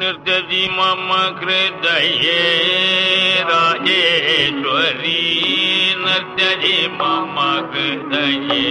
निर्जति मम हृदये राजेश्वरी निर्जति मम हृदये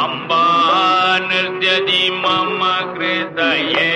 अम्बा निर्जति मम हृदये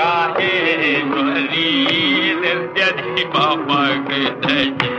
राजेश्वरी निर्जति मम हृदये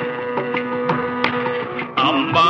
अम्बा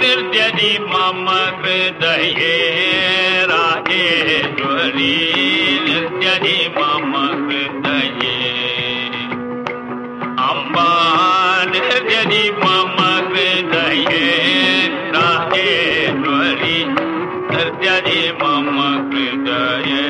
निर्जति मम हृदये राजेश्वरी निर्जति मम हृदये अम्बा निर्जति मम हृदये राजेश्वरी निर्जति मम हृदये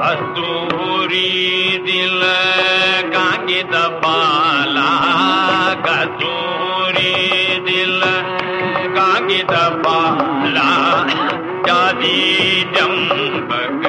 कस्तूरी दिल कांगित पाला பாலா ஜாதீஜம் பக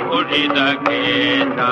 பூரித கேதா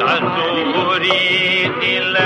தசூரி தில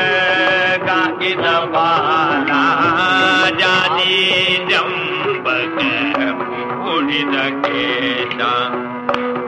காகித பாலா ஜாதீஜம் பக பூரித கேதா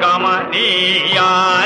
கமனியாஞ்சனா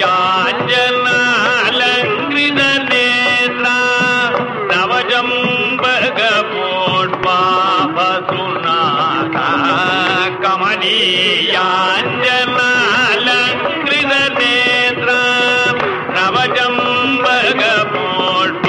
யாஜனாலங்கிருத நேத்ரா நவஜம்பக போட்பாபசுநாத கமனியாஞ்சனாலங்கிருத நேத்ரா நவஜம்பக போட்பாபசுநாத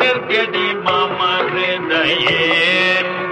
நிர்கடி மம ஹிருதயே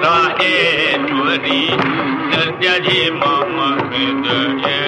ராயே हरि त्यजि मम हृदये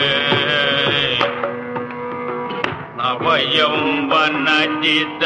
अवयं वनचित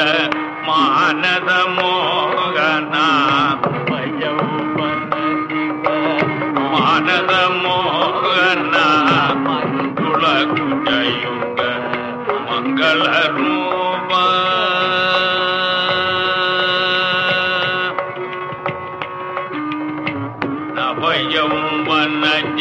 मानदम्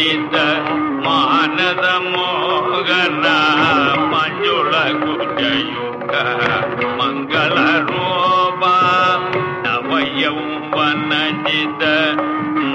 மோகித மானத மோகன மஞ்சுள குஜயுக மங்கள ரூப நவயௌவனஜித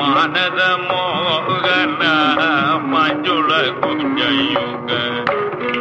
மானத மோகன மஞ்சுள குஜயுக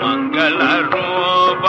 மங்கள ரூப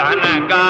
கனகா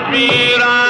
Admiral.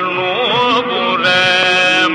कर्णोपुर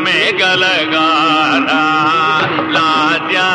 में गलगारा लाजा